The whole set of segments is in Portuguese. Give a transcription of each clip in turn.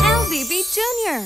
LBB Jr.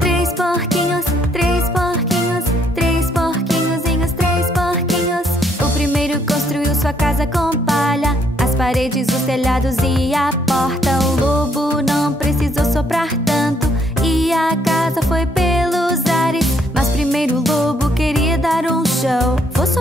Três porquinhos, três porquinhos, três porquinhozinhos, três porquinhos. O primeiro construiu sua casa com palha, as paredes, os telhados e a porta. O lobo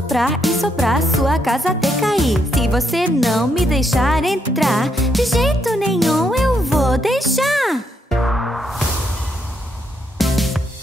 soprar e soprar sua casa até cair. Se você não me deixar entrar, de jeito nenhum eu vou deixar.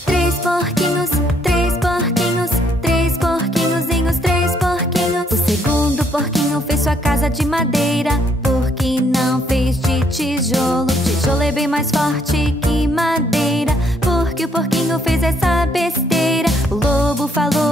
Três porquinhos, três porquinhos, três porquinhozinhos, três porquinhos. O segundo porquinho fez sua casa de madeira, porque não fez de tijolo. Tijolo é bem mais forte que madeira, porque o porquinho fez essa besteira. O lobo falou: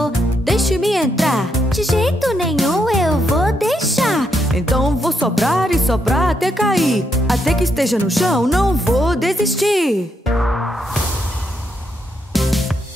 Deixe-me entrar. De jeito nenhum eu vou deixar. Então vou soprar e soprar até cair. Até que esteja no chão, não vou desistir.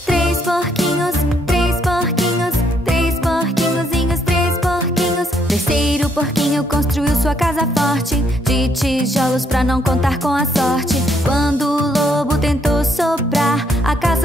Três porquinhos, três porquinhos, três porquinhozinhos, três porquinhos. Terceiro porquinho construiu sua casa forte de tijolos pra não contar com a sorte. Quando o lobo tentou casa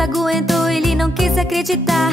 aguentou, ele não quis acreditar.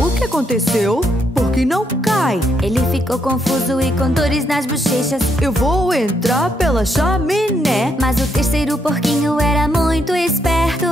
O que aconteceu? Por que não cai? Ele ficou confuso e com dores nas bochechas. Eu vou entrar pela chaminé. Mas o terceiro porquinho era muito esperto.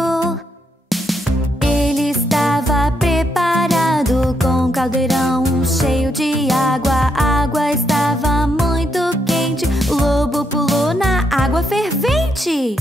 Ele estava preparado com um caldeirão cheio de água. A água estava muito quente. O lobo pulou na água fervente.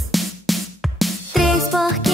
Três porquinhos,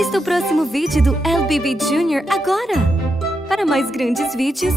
Assista o próximo vídeo do LBB Jr. agora! Para mais grandes vídeos,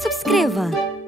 subscreva!